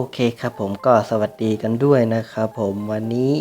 โอเคครับผมก็สวัสดีกันด้วยนะครับผมวันนี้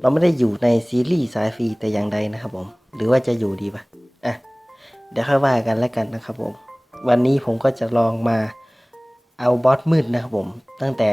เราไม่ได้อยู่ในซีรีส์สายฟรีแต่อย่างใดนะครับผมหรือว่าจะอยู่ดีปะอะเดี๋ยวค่อยว่ากันแล้วกันนะครับผม วันนี้ผมก็จะลองมาเอาบอสมืดนะครับผม ตั้งแต่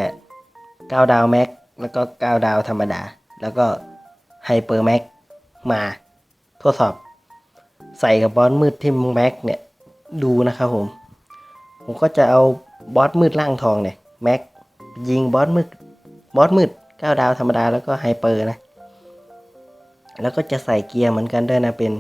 9ดาวแม็กแล้วก็9ดาวธรรมดา แล้วก็ไฮเปอร์แม็กมาทดสอบ ใส่กับบอสมืดที่แม็กเนี่ยดูนะครับผม ผมก็จะเอาบอสมืดล่างทองเนี่ยแม็ก ยิงบอสมืดบอสมืด9ดาวธรรมดาแล้วก็ไฮเปอร์นะ แล้วก็จะใส่เกียร์เหมือนกันด้วยนะ เป็น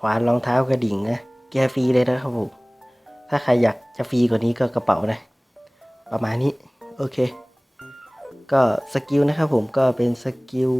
ขวานรองเท้ากระดิ่งนะ เกียร์ฟรีเลยนะครับผม ถ้าใครอยากจะฟรีกว่านี้ก็กระเป๋านะ ประมาณนี้ โอเค ก็สกิลนะครับผมก็เป็นสกิล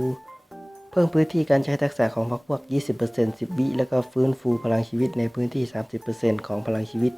เพิ่มพื้นที่การใช้ทักษะของพรรคพวก 20% 10 วิ แล้วก็ฟื้นฟูพลังชีวิตในพื้นที่ 30%ของพลังชีวิต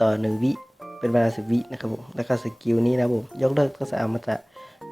ต่อ 1 วิ เป็นเวลา10วินะครับผมแล้วก็สกิลนี้นะครับผมยกเลิกทักษะอมตะ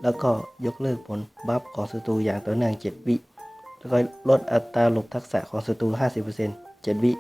แล้วก็ยกเลิกผลบัฟของศัตรูอย่างต่อเนื่อง7วิ แล้วก็ลดอัตราหลบทักษะของศัตรู50% 7วิ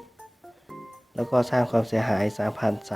แล้วก็สร้างความเสียหาย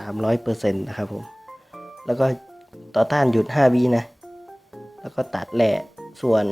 3,300%นะครับผมแล้วก็ต่อต้านหยุด5วินะ แล้วก็ตัดแหล่ส่วน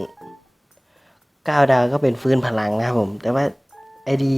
9ดาวก็เป็นฟื้นพลังนะครับผม แต่ว่าไอดี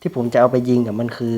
ที่ผมจะเอาไปยิงกับมันคือ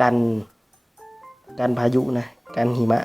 กัน กันพายุนะกันหิมะ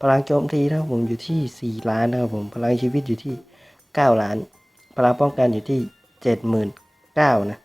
พลังโจมตีนะครับผมอยู่ที่ 4 ล้านนะครับผมพลังชีวิตอยู่ที่ 9 ล้าน พลังป้องกันอยู่ที่ 79,000นะ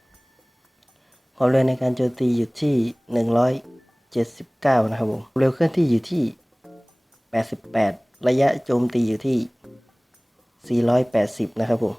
ความเร็วในการโจมตีอยู่ที่ 179 นะครับผมเร็วเคลื่อนที่อยู่ที่ 88 ระยะโจมตีอยู่ที่ 480 นะครับผม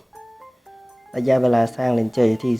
ระยะเวลาสร้างเลนเจอร์อยู่ที่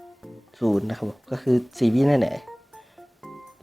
4.0 นะครับผมก็คือ 4 วินั่นแหละ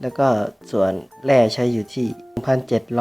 แล้วก็ส่วนแร่ใช้อยู่ที่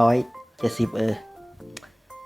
1,770 เออ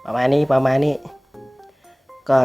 ประมาณนี้ประมาณนี้ ก็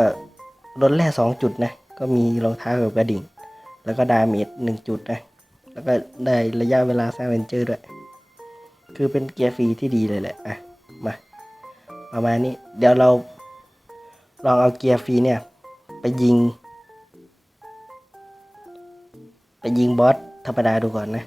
ลดแร่ 2 จุดนะ ก็มีรองเท้ากับกระดิ่ง แล้วก็ดาเมจ1จุดนะ แล้วก็ได้ระยะเวลาสร้างเลนเจอร์ด้วย คือเป็นเกียร์ฟรีที่ดีเลยแหละ อะ มา ประมาณนี้ เดี๋ยวเราลองเอาเกียร์ฟรีเนี่ย ไปยิง ไปยิงบอสธรรมดาดูก่อนนะ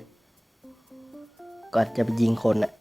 ก่อนจะไปยิงคนอะ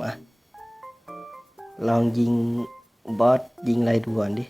มา ลองยิงบอสยิงอะไรดูก่อนดิ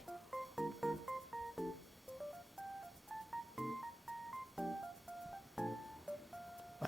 ไป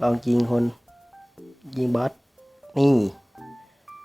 ลองยิงคน ยิงบอสนี่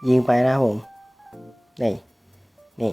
ยิงไปนะผม นี่ นี่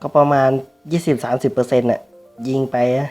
ก็ประมาณ 20-30%เปอร์เซ็นต์น่ะ ยิงไปนะ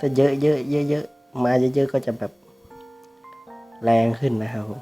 ถ้าเยอะเยอะเยอะเยอะมาเยอะๆก็จะแบบแรงขึ้นนะครับผม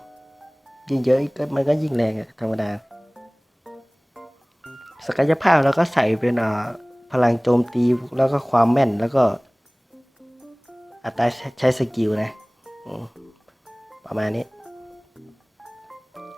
ยิ่งเยอะก็มันก็ยิ่งแรงอะธรรมดา ศักยภาพเราก็ใส่เป็นอ่าพลังโจมตีแล้วก็ความแม่นแล้วก็อัตราใช้สกิลนะประมาณนี้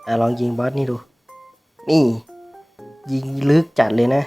อลองยิงบอสนี่ดู นี่ ยิงลึกจัดเลยนะ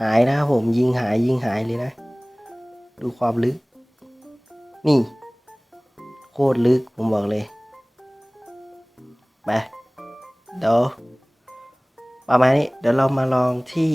หายนะครับผมยิงหายยิงหายเลยนะ ดูความลึก นี่ โคตรลึก ผมบอกเลยไปเดี๋ยวประมาณนี้ เดี๋ยวเรามาลองที่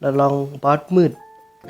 เราลองบอสมืด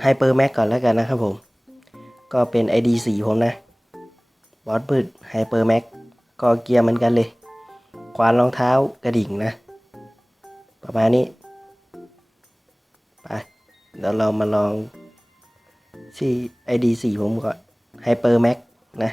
ไฮเปอร์แม็กก่อนแล้วกันนะครับผม ก็เป็น ID สีผมนะ บอสมืดไฮเปอร์แม็กก็เกียร์เหมือนกันเลย ควานรองเท้ากระดิ่งนะ ประมาณนี้ ไป เดี๋ยวเรามาลองที่ ID สีผมก่อนไฮเปอร์แม็กนะ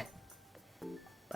ไป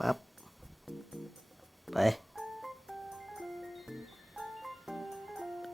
ปั๊บไป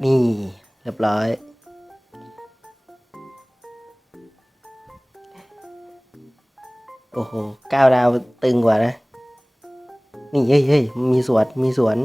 นี่เรียบร้อยโอ้โหก้าวดาวตึงกว่านะ นี่เฮ้ยเฮ้ยมีสวน มีสวน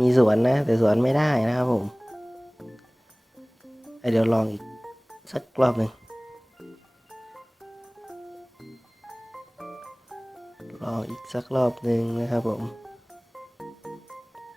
มีสวนนะ แต่สวนไม่ได้นะครับผมเดี๋ยวลองอีกสักรอบหนึ่งลองอีกสักรอบหนึ่งนะครับผม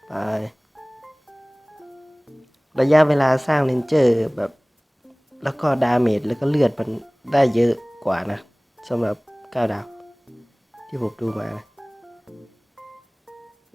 ไป ระยะเวลาสร้างเลนเจอร์แบบ แล้วก็ดาเมจแล้วก็เลือดมันได้เยอะกว่านะสำหรับ 9 ดาว ที่ผมดูมานะ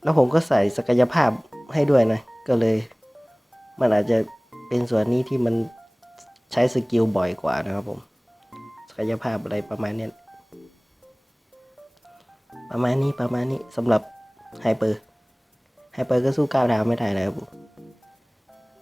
แล้วผมก็ใส่ศักยภาพให้ด้วยนะ ก็เลย มันอาจจะเป็นส่วนนี้ที่มันใช้สกิลบ่อยกว่านะครับผม ศักยภาพอะไรประมาณนี้ประมาณนี้ประมาณนี้สำหรับไฮเปอร์ไฮเปอร์ก็สู้ก้าวดาวไม่ได้นะครับผม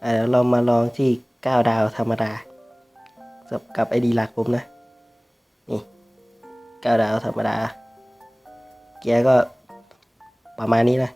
เดี๋ยวเรามาลองที่ก้าวดาวธรรมดากับไอดีหลักผมนะ นี่ก้าวดาวธรรมดา เกียร์ก็ ประมาณนี้นะ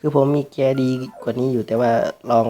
คือผมมีเกียร์ดีกว่านี้อยู่แต่ว่าลอง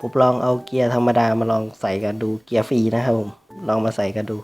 ผมลองเอาเกียร์ธรรมดามาลองใส่กันดูเกียร์ฟรีนะครับผม ลองมาใส่กันดู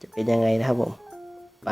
จะเป็นยังไงนะครับผม ไป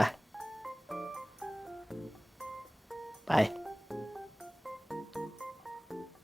ไป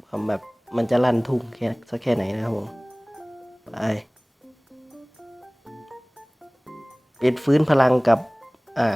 ทำแบบมันจะลั่นทุ่งแค่สักแค่ไหนนะครับผม ไปเป็นฟื้นพลังกับ อ่า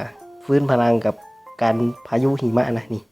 ฟื้นพลังกับ การพายุหิมะนะนี่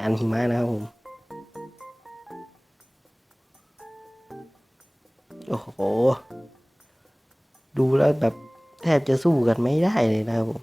การหิมะนะครับผมโอ้โห ดูแล้วแบบแทบจะสู้กันไม่ได้เลยนะครับผม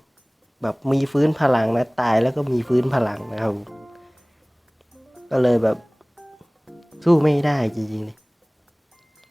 แบบมีฟื้นพลังนะตายแล้วก็มีฟื้นพลังนะครับผมก็เลยแบบสู้ไม่ได้จริงๆเลย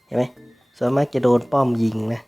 เห็นไหมส่วนมากจะโดนป้อมยิงนะ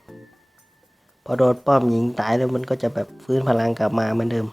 พอโดนป้อมยิงตายแล้วมันก็จะแบบฟื้นพลังกลับมาเหมือนเดิม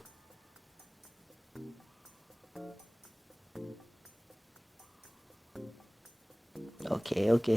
โอเค โอเค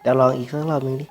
เดี๋ยวลองอีกสักรอบนึงดิ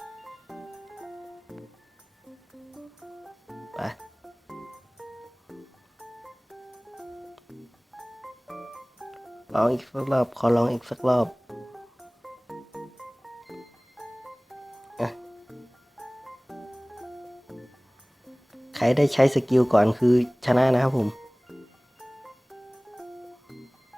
ไป ลองอีกสักรอบ ขอลองอีกสักรอบใครได้ใช้สกิลก่อนคือชนะนะครับผม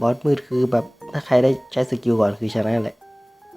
บอสมืดคือแบบถ้าใครได้ใช้สกิลก่อนคือชนะแหละ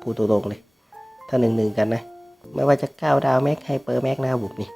พูดตรงๆเลย ถ้าหนึ่งหนึ่งกันนะ ไม่ว่าจะก้าวดาวแม็กไฮเปอร์แม็กนะครับผมนี่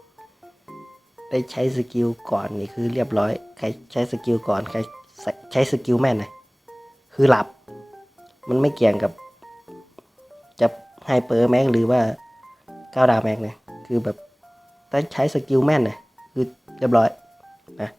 ได้ใช้สกิลก่อนนี่คือเรียบร้อย ใครใช้สกิลก่อนใครใช้สกิลแม่นนะคือหลับ มันไม่เกี่ยงกับ จะไฮเปอร์แม็กหรือว่าก้าวดาวแม็กนะคือแบบถ้าใช้สกิลแม่นนะคือเรียบร้อยนะ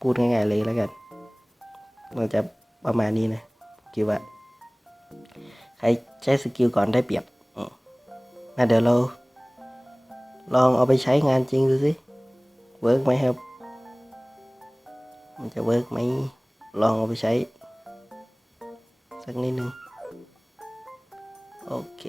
พูดง่ายๆเลยแล้วกัน มันจะประมาณนี้นะคิดว่า ใครใช้สกิลก่อนได้เปรียบมนะเดี๋ยวเรา ลองเอาไปใช้งานจริงดูสิเวิร์กไหมครับ มันจะเวิร์กไหมลองเอาไปใช้ สักนิดนึงโอเค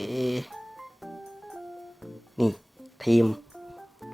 นี่ ทีม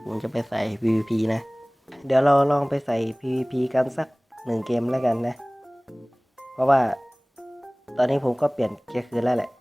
ผมจะไปใส่ PVP นะ เดี๋ยวเราลองไปใส่ PVP กันสักหนึ่งเกมแล้วกันนะ เพราะว่าตอนนี้ผมก็เปลี่ยนเกียร์คืนแล้วแหละ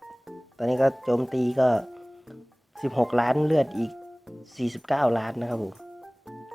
ตอนนี้ก็โจมตีก็ 16 ล้านเลือดอีก 49 ล้านนะครับผม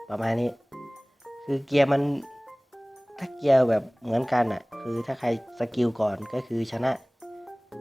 ประมาณนี้ คือเกียร์มันถ้าเกียร์แบบเหมือนกันอะ คือถ้าใครสกิลก่อนก็คือชนะ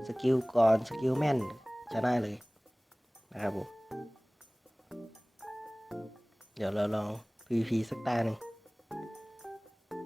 สกิลก่อนสกิลแม่นชนะเลยนะครับผม เดี๋ยวเราลอง PVP สักตาหนึ่ง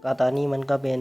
ก็ตอนนี้มันก็เป็น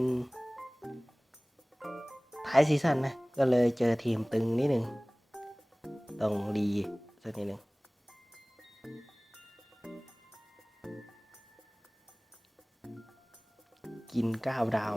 ท้ายซีซั่นนะก็เลยเจอทีมตึงนิดหนึ่งต้องดีสักนิดหนึ่งกินก้าวดาว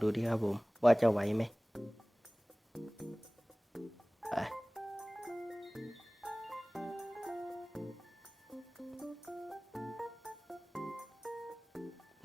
ดูดิครับผม ว่าจะไหวไหมไป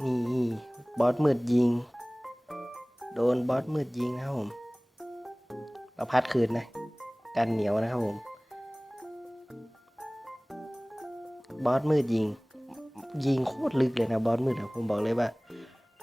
นี่ บอสมืดยิง โดนบอสมืดยิงนะครับผมเราพัดคืนนะกันเหนียวนะครับผม บอสมืดยิง ยิงโคตรลึกเลยนะบอสมืดอะผมบอกเลยว่า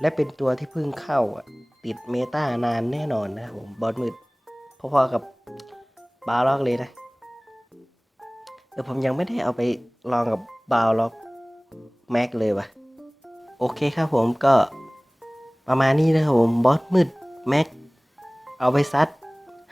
และเป็นตัวที่เพิ่งเข้าติดเมตานานแน่นอนนะครับผมบอสมืดพอๆกับบาล็อกเลยนะแต่ผมยังไม่ได้เอาไปลองกับบาล็อกแม็กเลยวะโอเคครับผมก็ ประมาณนี้นะครับผมบอสมืดแม็กเอาไปซัด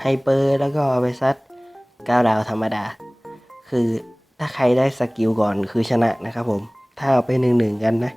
ไฮเปอร์แล้วก็เอาไปซัดก้าวดาวธรรมดา คือถ้าใครได้สกิลก่อนคือชนะนะครับผม ถ้าเอาไปหนึ่งหนึ่งกันนะ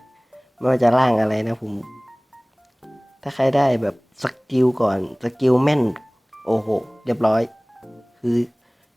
ไม่ว่าจะล่างอะไรนะผม ถ้าใครได้แบบสกิลก่อนสกิลแม่น โอ้โห เรียบร้อย คือ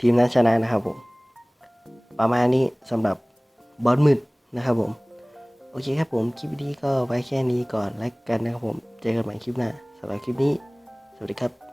ทีมนั้นชนะนะครับผม ประมาณนี้สำหรับบอสมืดนะครับผม โอเคครับผมคลิปนี้ก็ไว้แค่นี้ก่อนแล้วกันนะครับผม เจอกันใหม่คลิปหน้าสำหรับคลิปนี้ สวัสดีครับ